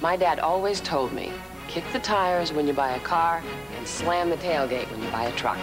My dad always told me, kick the tires when you buy a car and slam the tailgate when you buy a truck.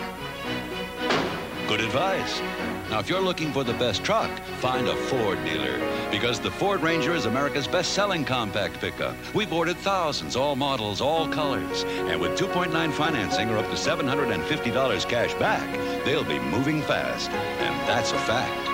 Good advice. Now, if you're looking for the best truck, find a Ford dealer. Because the Ford Ranger is America's best-selling compact pickup. We've ordered thousands, all models, all colors. And with 2.9 financing or up to $750 cash back, they'll be moving fast. And that's a fact.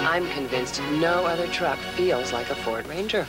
I'm convinced no other truck feels like a Ford Ranger.